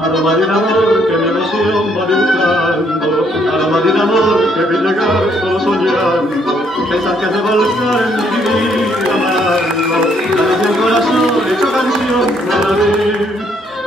Aroma de amor que mi emoción va dibujando, aroma de un amor que vi llegar solo soñando, pensar que has de volcar en mi vida amargo, la de un corazón hecho canción para mí.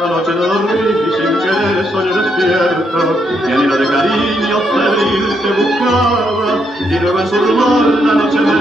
Anoche no dormí y sin querer soñé despierto, mi anhelo de cariño febril te buscaba, y luego en su rumor la noche me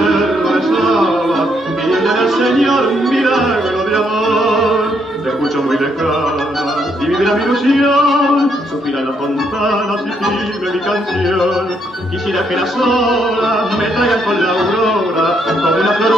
rezaba, pidiendo al Señor un milagro de amor. Te escucho muy lejana y vibra mi ilusión, suspiran las fontanas y pide mi canción. Quisiera que las olas me traigan con la aurora, como una flor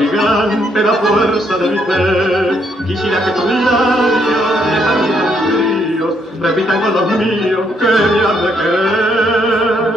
gigante la fuerza de mi fe. Quisiera que tus labios, repitan con los míos que me querer.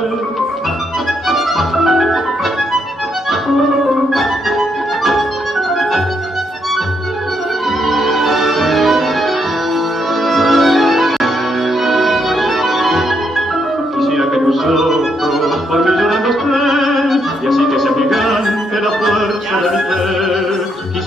Quisiera que tus ojos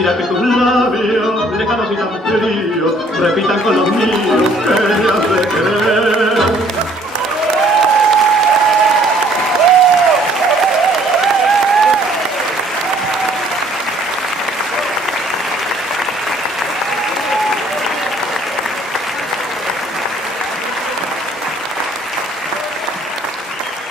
Quisiera que tus labios, lejanos y tan fríos, repitan con los míos que de querer.